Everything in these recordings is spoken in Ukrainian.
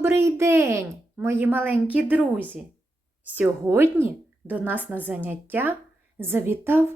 Добрий день, мої маленькі друзі! Сьогодні до нас на заняття завітав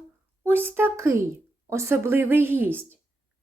ось такий особливий гість.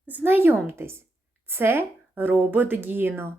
Знайомтесь, це робот Діно.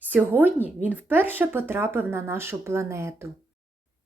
Сьогодні він вперше потрапив на нашу планету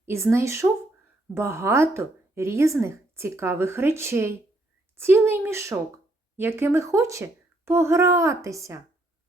і знайшов багато різних цікавих речей, цілий мішок, якими хоче погратися.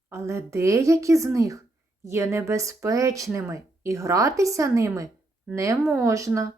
Але деякі з них є небезпечними і гратися ними не можна.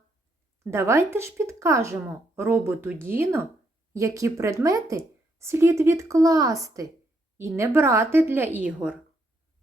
Давайте ж підкажемо роботу Діно, які предмети слід відкласти і не брати для ігор.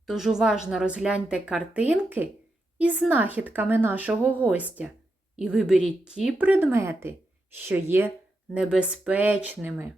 Тож уважно розгляньте картинки із знахідками нашого гостя і виберіть ті предмети, що є небезпечними.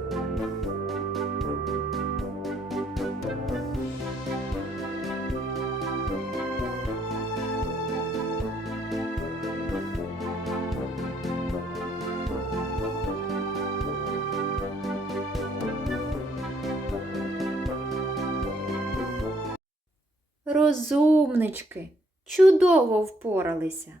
Розумнички, чудово впоралися.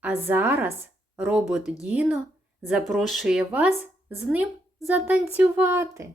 А зараз робот Діно запрошує вас з ним затанцювати.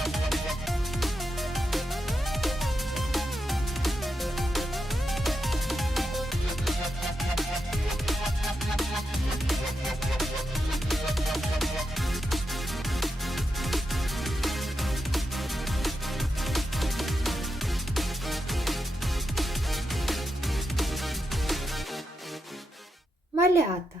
Малята.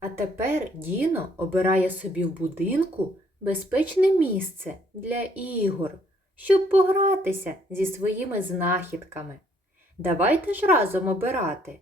А тепер Діно обирає собі в будинку безпечне місце для ігор, щоб погратися зі своїми знахідками. Давайте ж разом обирати.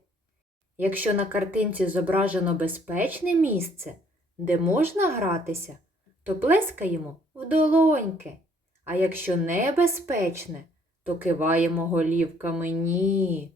Якщо на картинці зображено безпечне місце, де можна гратися, то плескаємо в долоньки. А якщо небезпечне, то киваємо голівками ні.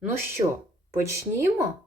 Ну що, почнімо?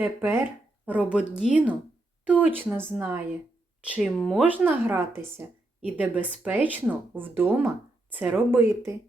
Тепер робот Діно точно знає, чим можна гратися і де безпечно вдома це робити.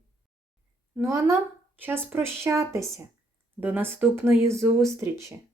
Ну а нам час прощатися. До наступної зустрічі!